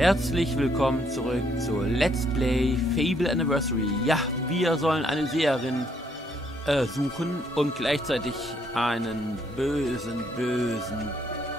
Herzlich willkommen zurück zu Let's Play Fable Anniversary. Ja, wir sollen eine Seherin äh, suchen und gleichzeitig einen bösen, bösen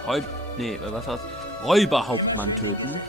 Räub nee, was war's? Räuberhauptmann töten,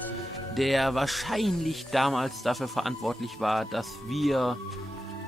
der wahrscheinlich damals dafür verantwortlich war, dass wir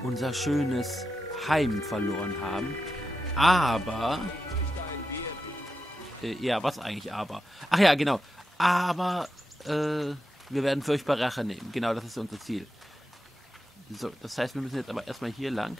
unser schönes Heim verloren haben. Aber äh, ja, was eigentlich aber? Ach ja, genau. Aber äh, wir werden furchtbar Rache nehmen. Genau, das ist unser Ziel. So, das heißt, wir müssen jetzt aber erstmal hier lang.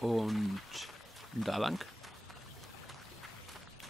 Und da lang.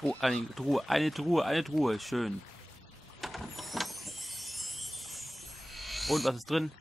Oh, eine Truhe, eine Truhe, eine Truhe. Schön. Und was ist drin?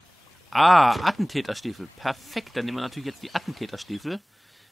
Ah, Attentäterstiefel. Perfekt, dann nehmen wir natürlich jetzt die Attentäterstiefel.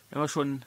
Wenn wir schon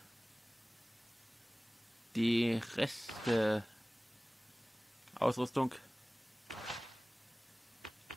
die Reste Ausrüstung.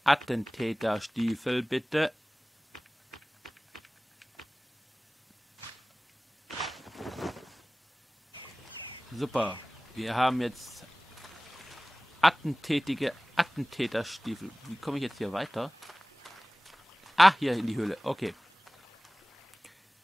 Attentäterstiefel bitte. Super. Wir haben jetzt attentätige Attentäterstiefel. Wie komme ich jetzt hier weiter? Ah, hier in die Höhle. Okay.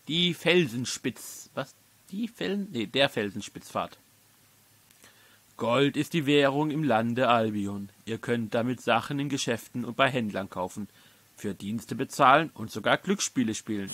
Die Felsenspitz. Was? Die Felsen? Ne, der Felsenspitzfahrt. Gold ist die Währung im Lande Albion. Ihr könnt damit Sachen in Geschäften und bei Händlern kaufen, für Dienste bezahlen und sogar Glücksspiele spielen.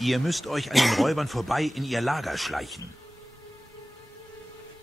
Ihr müsst euch an den Räubern vorbei in ihr Lager schleichen.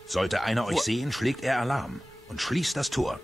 Sollte einer euch sehen, schlägt er Alarm und schließt das Tor.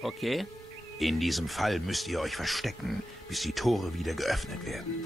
Okay. In diesem Fall müsst ihr euch verstecken, bis die Tore wieder geöffnet werden.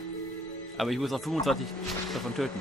Aber ich muss auch 25 davon töten.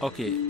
Okay.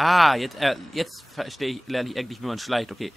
Ah, jetzt, äh, jetzt verstehe ich, lerne ich eigentlich, wie man schleicht. Okay.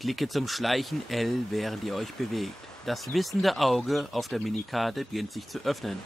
Klicke zum Schleichen L, während ihr euch bewegt. Das wissende Auge auf der Minikarte beginnt sich zu öffnen,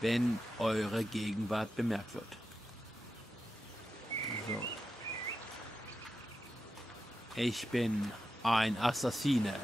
wenn eure Gegenwart bemerkt wird. So. Ich bin ein Assassine.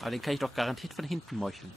Aber den kann ich doch garantiert von hinten meucheln.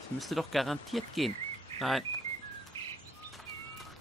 Das müsste doch garantiert gehen. Nein.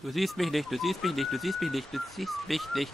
Du siehst mich nicht, du siehst mich nicht, du siehst mich nicht, du siehst mich nicht.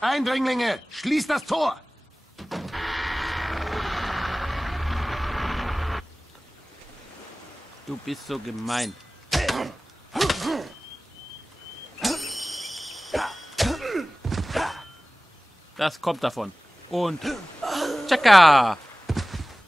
Eindringlinge, schließt das Tor! Du bist so gemein. Das kommt davon. Und Chaka!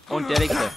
Und der nächste.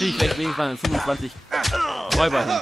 Kriege ich vielleicht wenigstens mal 25 Räuber hin.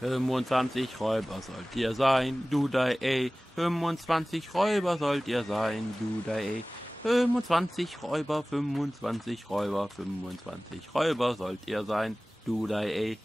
Fünfundzwanzig Räuber sollt ihr sein, du da ey. 25 Räuber sollt ihr sein, du da ey. 25 Räuber, 25 Räuber, 25 Räuber sollt ihr sein, du da ey.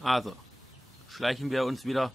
Also, schleichen wir uns wieder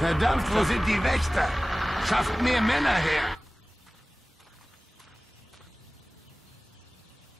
Verdammt, wo sind die Wächter? Schafft mehr Männer her!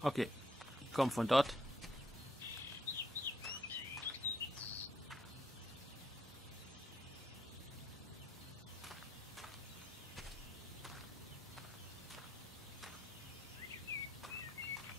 Okay, ich komme von dort.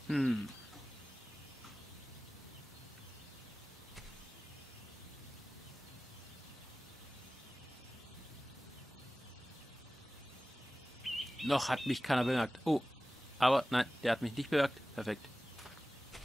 Hm. Noch hat mich keiner bemerkt. Oh, aber nein, der hat mich nicht bemerkt. Perfekt.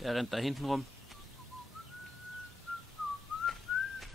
Der rennt da hinten rum.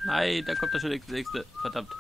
Nein, da kommt der schon nächste. Verdammt.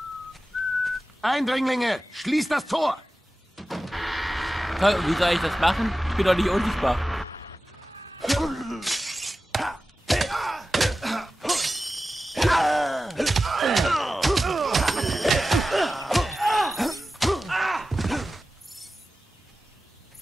Eindringlinge, schließt das Tor! Wie soll ich das machen? Ich bin doch nicht unsichtbar.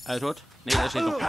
Alle tot? Ne, der steht noch.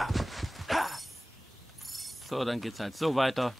So, dann geht's halt so weiter.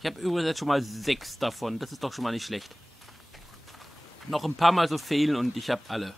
Ich habe übrigens jetzt schon mal sechs davon. Das ist doch schon mal nicht schlecht. Noch ein paar Mal so fehlen und ich habe alle.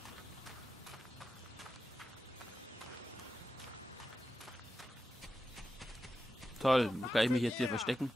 Toll. Kann ich mich jetzt hier verstecken?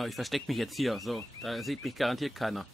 Genau, ich verstecke mich jetzt hier. So, da sieht mich garantiert keiner.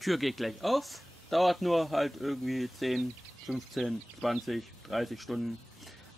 Tür geht gleich auf. Dauert nur halt irgendwie 10, 15, 20, 30 Stunden.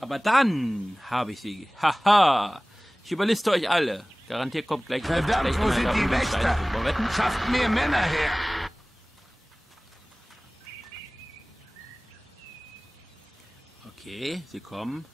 Aber dann habe ich sie. Haha. Ich überliste euch alle. Garantiert kommt gleich Verdammt, gleich wo sind die Wächter? Schafft mehr Männer her! Okay, sie kommen.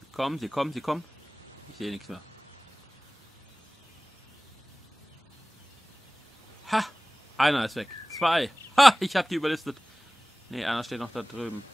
Sie kommen, sie kommen, sie kommen. Ich sehe nichts mehr. Ha! Einer ist weg. Zwei. Ha! Ich habe die überlistet. Nee, einer steht noch da drüben.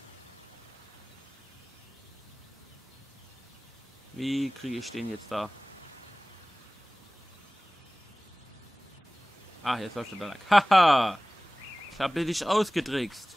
Wie kriege ich den jetzt da? Ah, jetzt läuft er da lang. Haha! Ich habe dich ausgetrickst.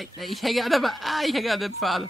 Nein, nein, ich hänge an der, ah, ich hänge an dem Pfahl.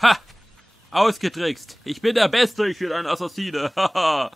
Ha! Ausgetrickst. Ich bin der Beste, ich bin ein Assassine. Haha.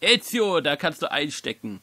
Ezio, da kannst du einstecken.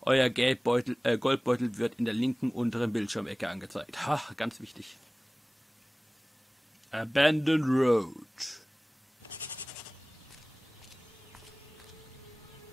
Euer Geldbeutel, äh, Goldbeutel wird in der linken unteren Bildschirmecke angezeigt. Ha, ganz wichtig. Abandoned Road.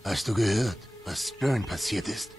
Hast du gehört, was Stern passiert ist?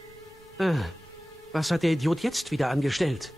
Was hat der Idiot jetzt wieder angestellt?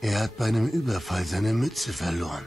Er hat bei einem Überfall seine Mütze verloren.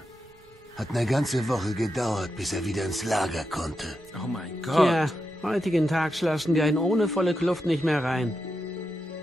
Hat eine ganze Woche gedauert, bis er wieder ins Lager konnte. Oh mein Gott. Ja, heutigen Tags lassen wir ihn ohne volle Kluft nicht mehr rein.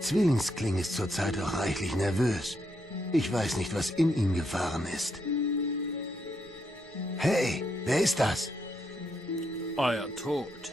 Zwillingskling ist zurzeit auch reichlich nervös. Ich weiß nicht, was in ihm gefahren ist. Hey, wer ist das? Euer Tod.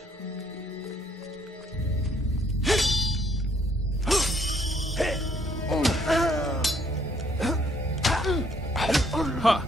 Ha!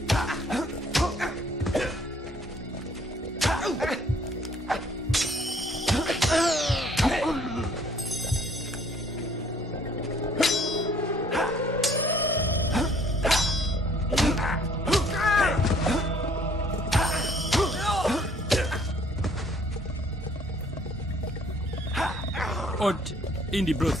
Und in die Brust.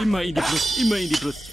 Immer in die Brust, immer in die Brust.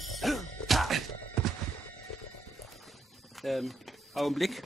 Ähm, Augenblick.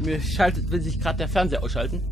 Mir schaltet, will sich gerade der Fernseher ausschalten.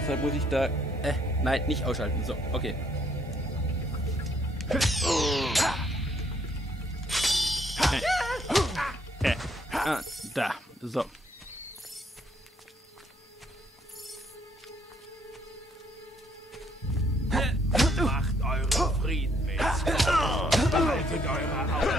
Deshalb muss ich da. Äh, nein, nicht ausschalten. So, okay. Äh, äh, ah, da, so. Euren Frieden mit. Behaltet eure Augen.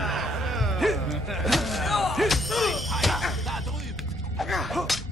Da drüben.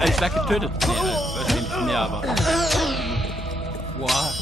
Einem Schlag getötet. Nee, wahrscheinlich nicht mehr, aber. Boah,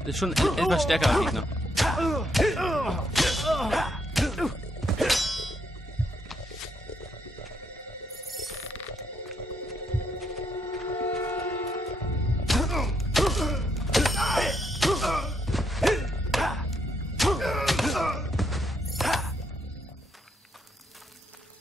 das ist schon etwas stärkerer Gegner.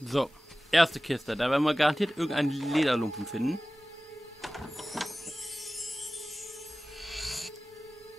So, erste Kiste. Da werden wir garantiert irgendeinen Lederlumpen finden.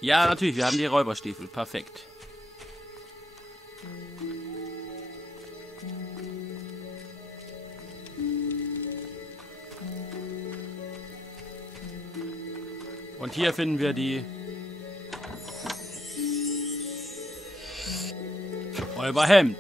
Ja, natürlich, wir haben die Räuberstiefel. Perfekt. Und hier finden wir die Räuberhemd.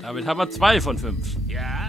Damit haben wir zwei von fünf. Ja.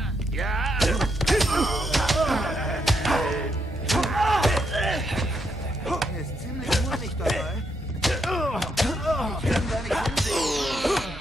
Ist ziemlich mutig dabei. Ich kann gar nicht hinsehen.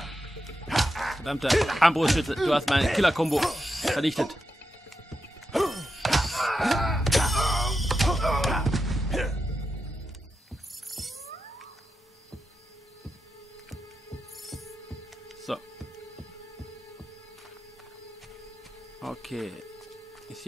Verdammter Armbrustschütze, du hast meine Killer-Kombo vernichtet.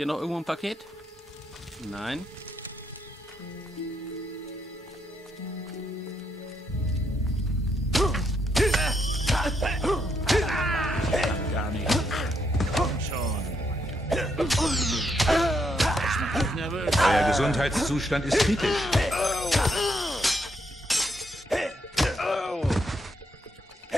Hier noch irgendwo ein Paket? Nein. Gar nicht. Komm schon. Euer Gesundheitszustand ist kritisch.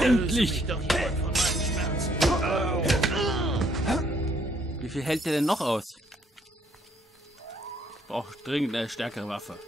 Endlich! Doch viel hält der denn noch aus? Ich brauche dringend eine stärkere Waffe.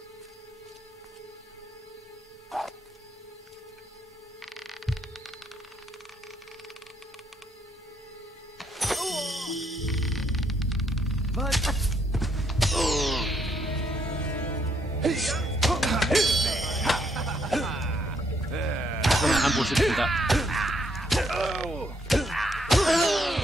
Ein Armbrustschützen da.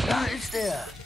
Da ist er.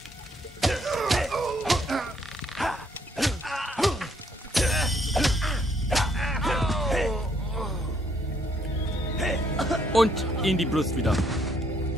Und in die Brust wieder.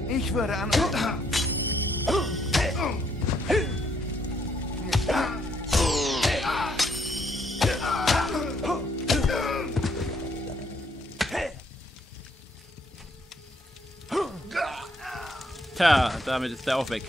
Ich würde an. Tja, damit ist der auch weg.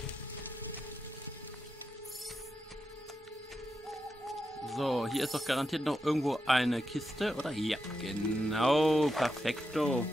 So, hier ist doch garantiert noch irgendwo eine Kiste, oder? Ja, genau, perfekto.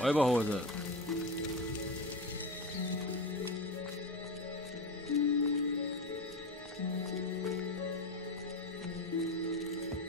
Räuberhose.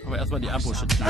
Aber erstmal die Armbrustschützen.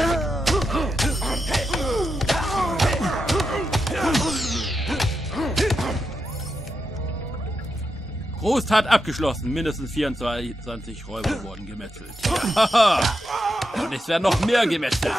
Großtat abgeschlossen. Mindestens 24 Räuber wurden gemetzelt. Und es werden noch mehr gemetzelt.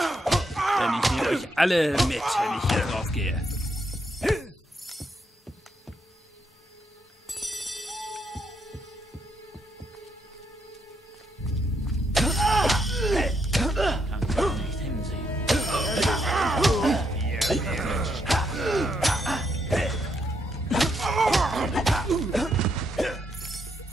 Denn ich nehme euch alle mit, wenn ich hier drauf gehe.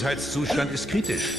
Gesundheitszustand ist kritisch.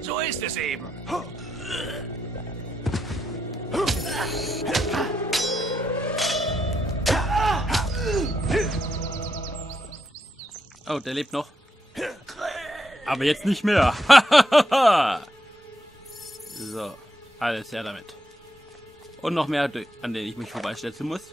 So ist es eben. Oh, der lebt noch. Aber jetzt nicht mehr. so, alles her damit. Und noch mehr, an denen ich mich vorbeistelzen muss.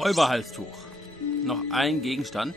Räuberhalstuch. Noch ein Gegenstand.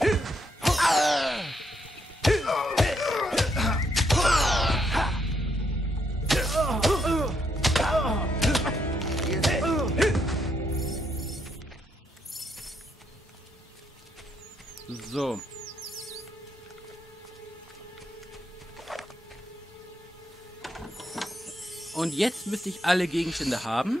Und jetzt müsste ich alle Gegenstände haben.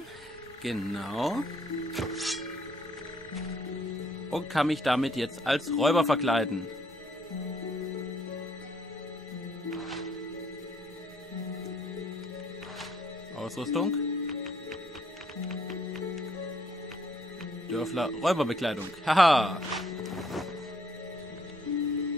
Genau. Und kann mich damit jetzt als Räuber verkleiden. Ausrüstung. Dörfler Räuberbekleidung. Haha.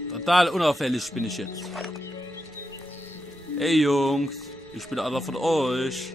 Total unauffällig bin ich jetzt. Hey Jungs, ich bin einer von euch.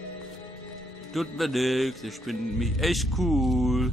Tut mir nichts, ich bin mich echt cool.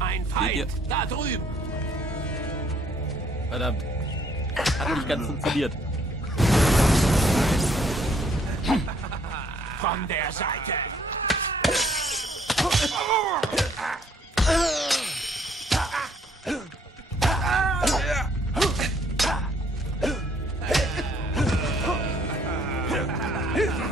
Ein? Feind, da drüben. Verdammt. Hat nicht ganz funktioniert. Von der Seite.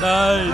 Nice.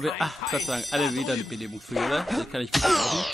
Be Ach, Gott sei Dank, alle wieder eine Belebung für, oder? Das kann ich gut brauchen.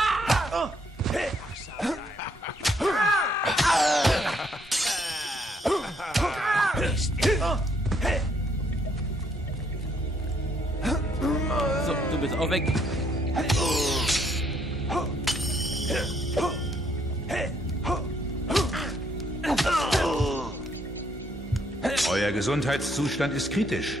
Euer Gesundheitszustand ist kritisch.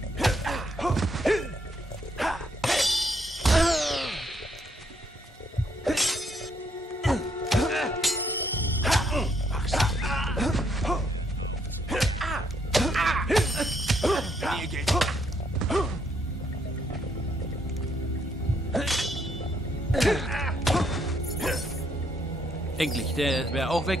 Endlich, der wäre auch weg.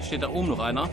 Steht da oben noch einer.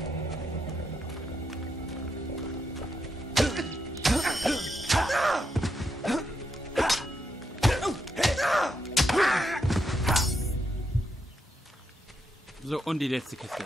So, und die letzte Kiste.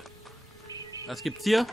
Was gibt's hier?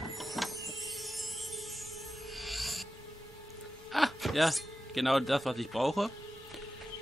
Ja, genau das, was ich brauche.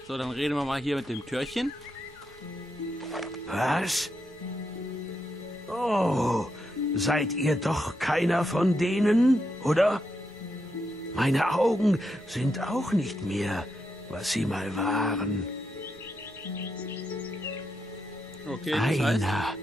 So, dann reden wir mal hier mit dem Türchen. Was? Oh, seid ihr doch keiner von denen, oder? Meine Augen sind auch nicht mehr, was sie mal waren. Okay, das heißt, Einer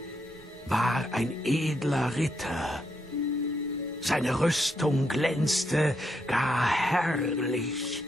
war ein edler Ritter. Seine Rüstung glänzte gar herrlich.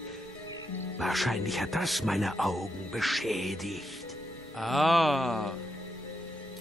Wahrscheinlich hat das meine Augen beschädigt. Ah.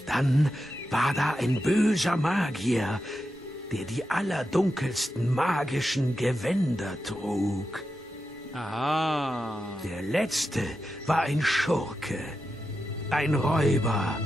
Dann war da ein böser Magier, der die allerdunkelsten magischen Gewänder trug. Ah. Der letzte war ein Schurke, ein Räuber,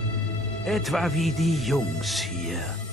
etwa wie die Jungs hier.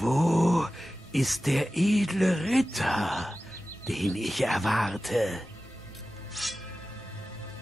Wo ist der edle Ritter, den ich erwarte?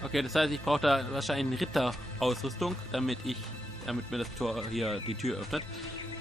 Okay, das heißt, ich brauche da wahrscheinlich Ritterausrüstung, damit ich, damit mir das Tor hier die Tür öffnet.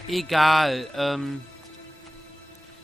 Egal. Ähm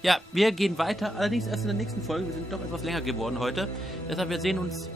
ja, wir gehen weiter, allerdings erst in der nächsten Folge. Wir sind doch etwas länger geworden heute. Deshalb, wir sehen uns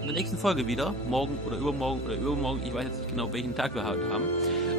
in der nächsten Folge wieder. Morgen oder übermorgen oder übermorgen. Ich weiß jetzt nicht genau, welchen Tag wir heute haben.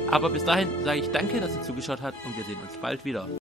Aber bis dahin sage ich danke, dass ihr zugeschaut habt und wir sehen uns bald wieder.